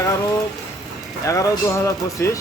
এগারো এগারো দু হাজার পঁচিশ।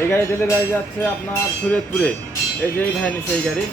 এই গাড়ি ডেলিভারি যাচ্ছে আপনার সুরেতপুরে। এই যে এই ভাই নিচ্ছে এই গাড়ি।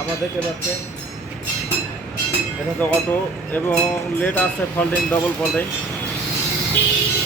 আমরা দেখতে এটা তো অটো এবং লেট আছে ফল্ডিং ডবল ফল্ডিং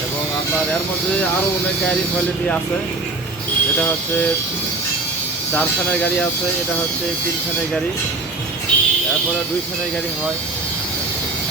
এবং আপনার এর মধ্যে আরও অনেক গাড়ি কোয়ালিটি আছে। যেটা হচ্ছে চার ফ্যানের গাড়ি আছে, এটা হচ্ছে তিন ফ্যানের গাড়ি। এরপরে দুই ফ্যানের গাড়ি হয়।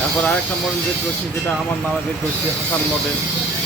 এরপর আরেকটা মডেল বের করছি, যেটা আমার নামে বের করছি হাসান মডেল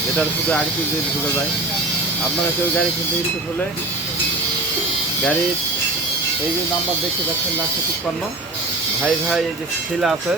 যেটার শুধু আড়ি দিয়ে ঢুকে যায়। আপনারা কেউ গাড়ি কিনতে ইচ্ছুক হলে গাড়ির এই যে নাম্বার দেখতে পাচ্ছেন লাখশো তিপ্পান্ন ভাই ভাই, এই যে ছেলে আছে,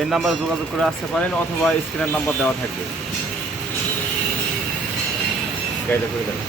এই নাম্বারে যোগাযোগ করে আসতে পারেন, অথবা স্ক্রিনের নাম্বার দেওয়া থাকবে। গাড়িটা করে দেবেন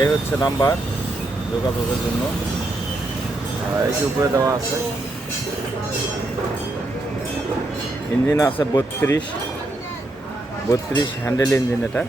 এই হচ্ছে নাম্বার যোগাযোগের জন্য। এই যে উপরে দেওয়া আছে। ইঞ্জিন আছে বত্রিশ। বত্রিশ হ্যান্ডেল ইঞ্জিন এটা।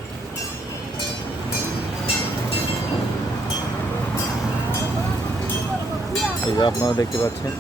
এই যে আপনারা দেখতে পাচ্ছেন।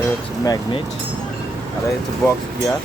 এই হচ্ছে ম্যাগনেট। আর এই হচ্ছে বক্স গিয়ার।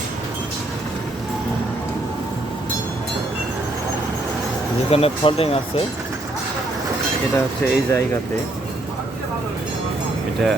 যেখানে ফল্ডিং আছে, এটা হচ্ছে এই জায়গাতে। এটা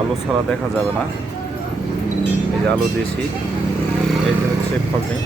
আলো ছাড়া দেখা যাবে না। এই যে আলো দিয়েছি, এই যে হচ্ছে ফল্ডিং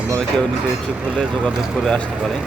আপনারা কেউ নিতে ইচ্ছুক হলে যোগাযোগ করে আসতে পারেন।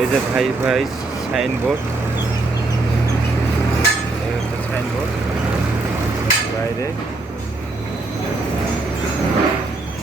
এই যে ভাই ভাই সাইনবোর্ড সাইনবোর্ড বাইরে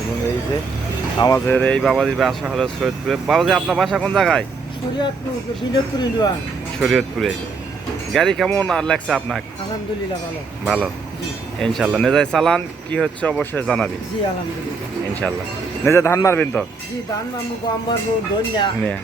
এবং এই যে আমাদের এই বাবাজির বাসা হলো সৈয়দপুরে। বাবাজি আপনার বাসা কোন জায়গায়? শরীয়তপুর গাড়ি কেমন আর লাগছে আপনাকে আলহামদুলিল্লাহ ভালো। ভালো। ইনশাল্লাহ নেজায় চালান কি হচ্ছে অবশ্যই জানাবি। জি আলহামদুলিল্লাহ। ইনশাল্লাহ নিজে ধান মারবেন তো? জি ধান মামু গম্বার ধনিয়া হ্যাঁ।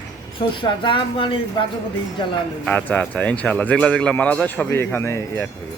আচ্ছা আচ্ছা। ইনশাল্লাহ যেগুলা যেগুলা মারা যায় সবই এখানে ইয়ে করবে।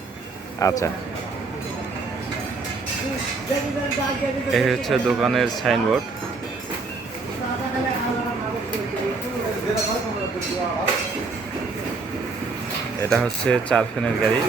আচ্ছা। হচ্ছে দোকানের সাইনবোর্ড। এটা হচ্ছে চার ফ্যানের গাড়ি।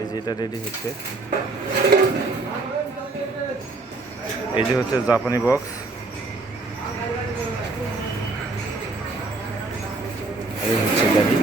এই যে এটা রেডি হচ্ছে। এই যে হচ্ছে জাপানি বক্স এই হচ্ছে গাড়ি।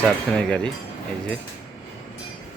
চার ফ্যানের গাড়ি, এই যে।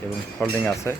এবং ফোল্ডিং আছে।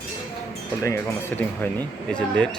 ফোল্ডিং এখনও সেটিং হয়নি। এই যে লেট